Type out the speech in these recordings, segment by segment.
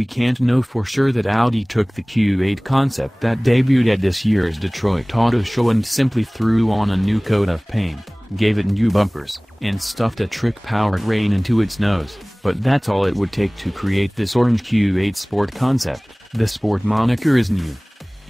We can't know for sure that Audi took the Q8 concept that debuted at this year's Detroit Auto Show and simply threw on a new coat of paint, gave it new bumpers, and stuffed a trick-powertrain into its nose, but that's all it would take to create this orange Q8 Sport concept. The Sport moniker is new.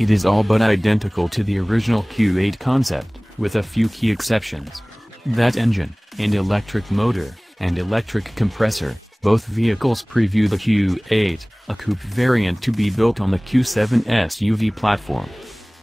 It is all but identical to the original Q8 concept, with a few key exceptions. That engine, and electric motor, and electric compressor, both vehicles preview the Q8, a coupe variant to be built on the Q7 SUV platform.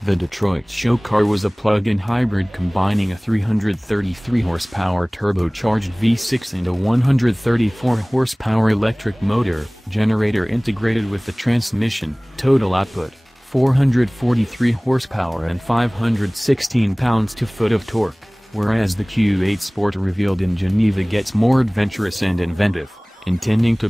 The Detroit show car was a plug-in hybrid combining a 333 horsepower turbocharged V6 and a 134 horsepower electric motor, generator integrated with the transmission, total output, 443 horsepower and 516 pounds-to-foot of torque, whereas the Q8 Sport revealed in Geneva gets more adventurous and inventive intending to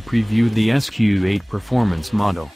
preview the SQ8 performance model.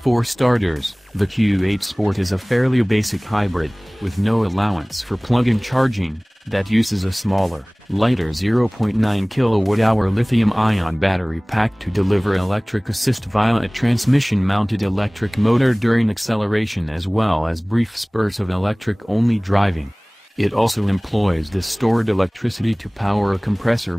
For starters, the Q8 Sport is a fairly basic hybrid, with no allowance for plug-in charging, that uses a smaller, lighter 0.9 kWh lithium-ion battery pack to deliver electric assist via a transmission-mounted electric motor during acceleration as well as brief spurts of electric-only driving. It also employs the stored electricity to power a compressor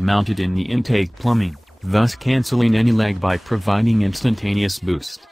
mounted in the intake plumbing thus cancelling any lag by providing instantaneous boost.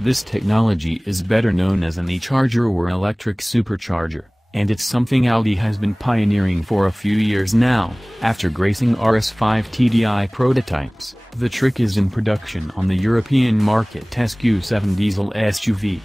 This technology is better known as an e-charger or electric supercharger, and it's something Audi has been pioneering for a few years now. After gracing RS5 TDI prototypes, the trick is in production on the European market SQ7 diesel SUV.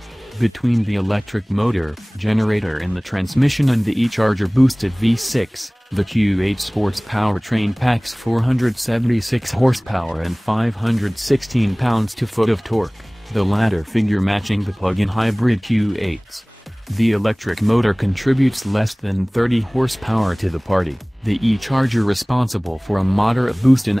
Between the electric motor, generator and the transmission and the e-charger boosted V6, the Q8 Sports powertrain packs 476 horsepower and 516 pounds-to-foot of torque, the latter figure matching the plug-in hybrid Q8s. The electric motor contributes less than 30 horsepower to the party, the e-charger responsible for a moderate boost in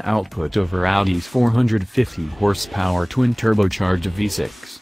output over Audi's 450 horsepower twin-turbocharged V6.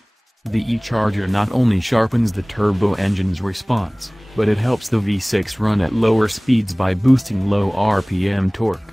The e-charger not only sharpens the turbo engine's response, but it helps the V6 run at lower speeds by boosting low RPM torque.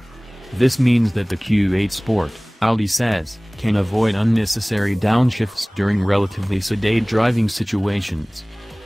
This means that the Q8 Sport, Audi says, can avoid unnecessary downshifts during relatively sedate driving situations.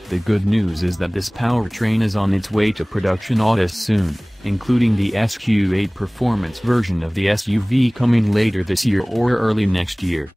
The good news is that this powertrain is on its way to production autos soon, including the SQ8 performance version of the SUV coming later this year or early next year.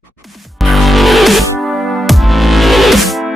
You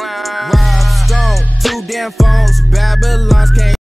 Rob Stone, two damn phones, Babylon's came.